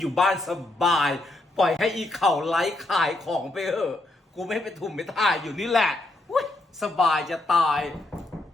อยู่บ้านสบาย ปล่อยให้อีเข่าไลฟ์ขายของไปเถอะ กูไม่ไปทุ่มไปถ่ายอยู่นี่แหละอุ๊ยสบายจะตาย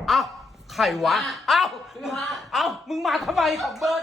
เอ้าใครวะ เอ้า พี่พาเอ้า มึงมาทำไมของเบิร์น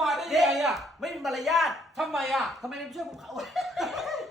มาได้ยังไงอะไม่มีมารยาททำไมอะ ทำไมไม่ช่วยผมขาย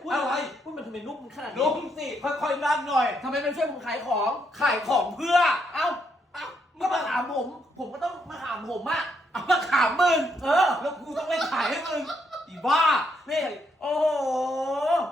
พูดอะไร พูดมันทำไมนุ่มขนาดลนี้งสิ ค่อยๆนั่นหน่อย ทำไมไม่ช่วยผมขายของ ขายของเพื่อ เอ้าเอ้าก็มาถามผม ผมก็ต้องมาถามผมอะเอามาขามมึง เออ แล้วกูต้องไปขายให้มึงอี บ้านี่โอ้โห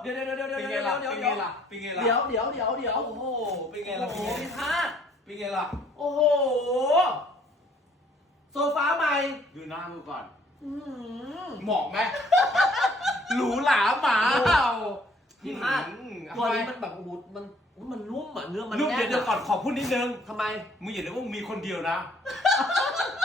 เดี๋ยวเดี๋ยวเดี๋ยวเดี๋ยวเป็นเดี๋ไงยวล่ะเดี๋ยวเป็นเดี๋ไงยวล่ะเป็นไงล่ะเดี๋ยวเดี๋ยวเดี๋ยวเดี๋ยวโอ้โหเป็นไงโอ้ล่ะโหเป็นไงพี่ล่ะพาดเป็นไงล่ะโอ้โหโซฟาใหม่ดูหน้ากูก่อน อื้อหือเหมาะไหมหรูหราหมาเห่า พี่พาดอืมตัวนี้มันแบบโอ้โหมันมันนุ่มอะเนื้อมันนุ่มแน่เดี๋ยวนเดี๋ยวก่อะอนขอพูดนิดนึงทำไม มึงอย่าเรียกว่ามึงมีคนเดียวนะ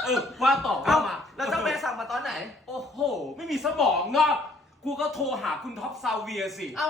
เออว่าต่อเอ้าว่ามาแล้วเจ้าแม่สั่งมาตอนไหน โอ้โห ไม่มีสมองเนาะกูก็โทรหาคุณท็อปซาเวียสิ เอ้า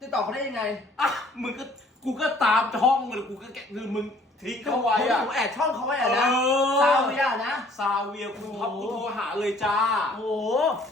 ติดต่อเขาได้ยังไง อะมึงก็ กูก็ตามช่องเลยกูก็แกะคือมึงทิ้งเขาไว้อะผมแอบช่องเขาไว้อะเอนะอซาเวียนะซาเวียคุณท็อปโอ้กูโหโทรหาเลยจ้า โอ้โห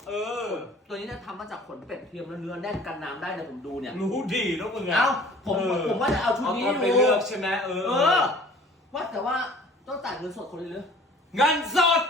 เออ ตัวนี้เนี่ยทำมาจากขนเป็ดเทียมแล้วเนื้อแน่นกันน้ำได้เนี่ยผมดูเนี่ย รู้ดีแล้วมึงอะเอ้าผมเออผมว่าจะเอาชุดเอานี้ตอนอยู่ไปเลือกใช่ไหมเออเออ ว่าแต่ว่าต้องจ่ายเงินสดคนเลยหรือเงินสด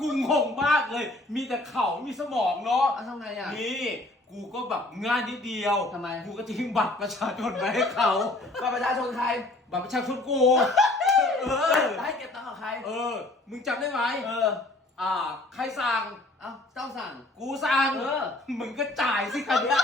กูงงมากเลย มีแต่เข่ามีสมองเนาะ เอาทำไงอะ นี่ กูก็แบบง่ายนิดเดียว ทำไม กูก็ทิ้งบัตรประชาชนไว้ให้เขา บัตรประชาชนใครบัตรประชาชนกู เออให้เก็บตังค์กับใคร เออ มึงจำได้ไหม เออ อ่า ใครสั่ง เอ้าเจ้าสั่ง กูสั่ง เออ มึงก็จ่ายสิคันเนี้ย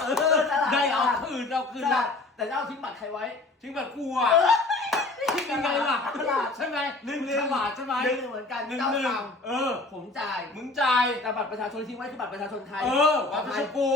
เออฉลาดได้เอาคืนเอาคืนละแต่เจ้าทิ้งบัตรใครไว้ ทิ้งบัตรกูอะยังไงล่ะฉลาดใช่ไหมหนึ่งมึฉลาดใช่ไหมหนึ่งเหมือนกันหนึ่งเจ้าหนึ่งสั่งเออ ผมจ่ายมึงจ่ายแต่บัตรประชาชนทิ้งไว้คือบัตรประชาชนใครเออบัตรประชาชนกู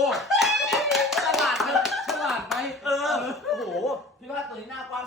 ฉลาดไหมฉลาดไหมเออโอ้โหพี่ว่าตัวนี้หน้ากว้าง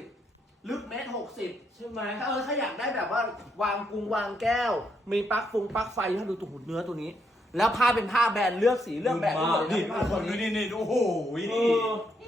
250 ลึกเมตร60 ใช่ไหมถ้าเออถ้าอยากได้แบบว่าวางกุงวางแก้ว มีปลั๊กฟุงปลั๊กไฟถ้าดูตัวหุ่นเนื้อตัวนี้ แล้วผ้าเป็นผ้าแบรนด์เลือกสีเลือกแบบได้หมดเลยนี่นะผ้าตัวดูนี้นี่นี่โอ้โหเอนี่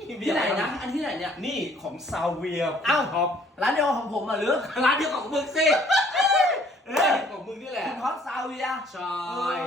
อที่ไหนนะ อันที่ไหนเนี่ย นี่ของซาเวียเอ้าท็อปร้านเดียวของผมอะหรือร้านเดียวกับมึงสิเออของมึงนี่แหละคุณท็อปซาเวียใช่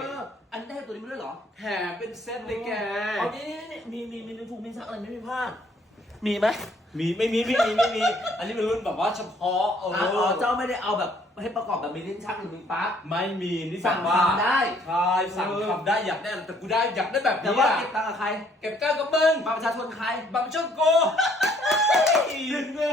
เอออันได้ตัวนี้มาด้วยเหรอแถมเป็นเซตเลยแกเอานี่นี่นี่มีมีมีมีถุงมีสักอะไรไม่มีพลาดมีไหม มีไม่มีไม่มีไม่มี อันนี้เป็นรุ่นแบบว่าเฉพาะเออ๋ออเจ้าไม่ได้เอาแบบให้ประกอบแบบมีลิ้นชักหรือมีปลั๊กไม่มีนี่สั่งแบบว่าทำได้ ใช่สั่งเออทำได้อยากได้แต่กูได้อยากได้แบบแต่นี้ว่าอะเก็บตังค์กับใครเก็บก้าวกับมึงบัตรประชาชนใครบังช่องโก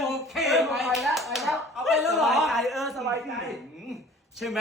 โอเคเออไหม ไปแล้วไปแล้วเอาไปแล้วเหรอ สบายใจเออสบายใจอืมใช่ไหม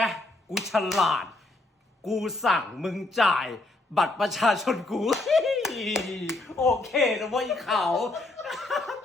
กูฉลาด กูสั่งมึงจ่าย บัตรประชาชนกู โอเคนะเว่าอีเขา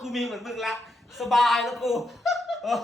กูมีเหมือนมึงละ สบายแล้วกูเออ